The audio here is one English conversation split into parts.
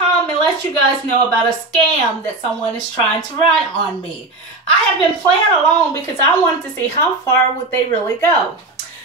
come and let you guys know about a scam that someone is trying to run on me. I have been playing along because I wanted to see how far would they really go.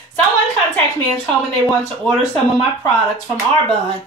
Someone contacted me and told me they wanted to order some of my products from Arbonne.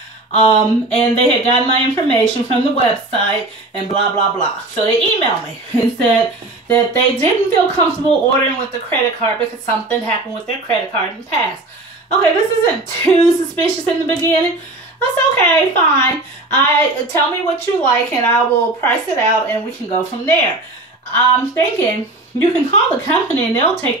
Um, and they had gotten my information from the website and blah, blah, blah. So they emailed me and said that they didn't feel comfortable ordering with the credit card because something happened with their credit card in the past. Okay, this isn't too suspicious in the beginning. That's okay, fine. I tell me what you like and I will price it out and we can go from there. I'm thinking you can call the company and they'll take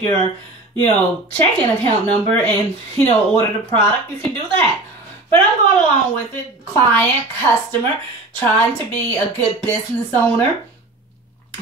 your, you know, checking account number and, you know, order the product. You can do that. But I'm going along with it. Client, customer, trying to be a good business owner.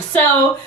So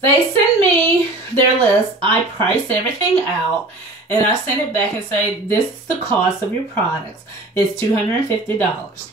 they send me their list. I price everything out and I send it back and say, this is the cost of your products. It's $250.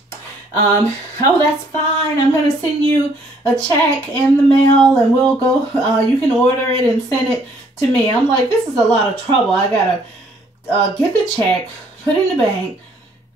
Um, oh, that's fine. I'm going to send you a check in the mail and we'll go, uh, you can order it and send it to me. I'm like, this is a lot of trouble. I got to uh, get the check, put in the bank,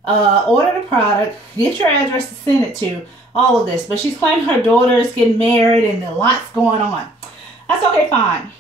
uh, order the product, get your address to send it to, all of this. But she's claiming her daughter is getting married and a lot's going on. That's okay, fine.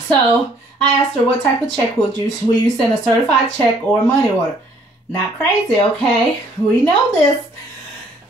So I asked her what type of check would you will you send a certified check or money order? Not crazy, okay? We know this.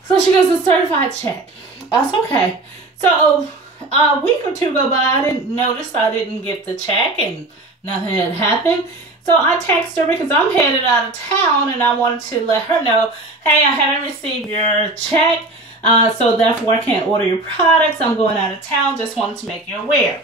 So she goes a certified check. That's okay. So a week or two go by, I didn't notice I didn't get the check and nothing had happened. So I text her because I'm headed out of town and I wanted to let her know, hey, I haven't received your check. Uh, so therefore I can't order your products. I'm going out of town. Just wanted to make you aware.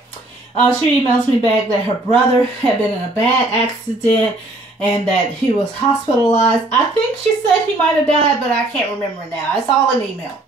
Uh, she emails me back that her brother had been in a bad accident and that he was hospitalized. I think she said he might have died, but I can't remember now. It's all an email.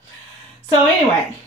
So anyway,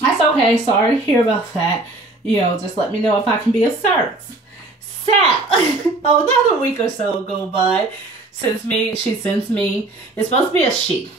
that's okay. Sorry to hear about that. You know, just let me know if I can be of service. So, another week or so go by. Sends me, she sends me, it's supposed to be a she,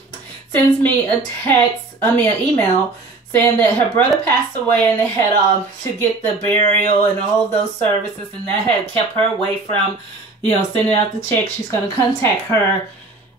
sends me a text, I mean an email saying that her brother passed away and they had um to get the burial and all those services and that had kept her away from, you know, sending out the check. She's gonna contact her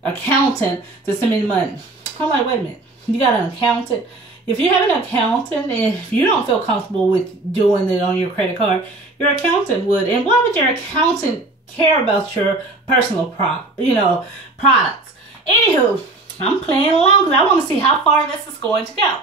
accountant to send me the money. I'm like, wait a minute, you got an accountant? If you have an accountant, and if you don't feel comfortable with doing it on your credit card, your accountant would. And why would your accountant care about your personal prop, you know, products? Anywho, I'm playing along because I want to see how far this is going to go.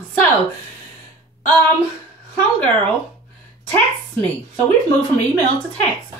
So, um, homegirl texts me. So we've moved from email to text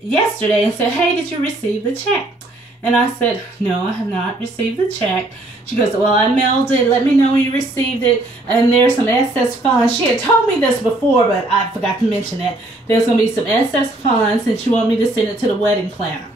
yesterday and said, hey, did you receive the check? And I said, no, I have not received the check. She goes, well, I mailed it. Let me know when you received it. And there's some excess funds. She had told me this before, but I forgot to mention it. There's going to be some excess funds and she wanted me to send it to the wedding planner.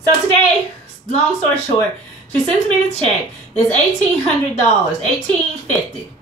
So today, long story short, she sends me the check. It's $1,800, 1,850.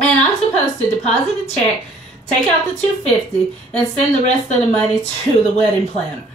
And I'm supposed to deposit the check, take out the 250 and send the rest of the money to the wedding planner.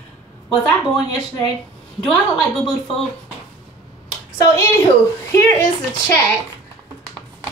Was I born yesterday? Do I look like Boo Boo Fool? So anywho, here is the check.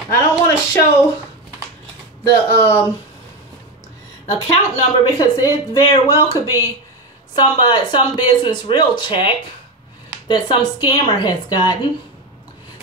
I don't want to show the um, account number because it very well could be somebody, some business real check that some scammer has gotten.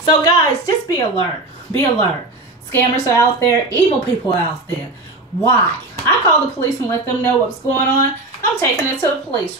So guys, just be alert. Be alert. Scammers are out there. Evil people are out there. Why? I call the police and let them know what's going on. I'm taking it to the police.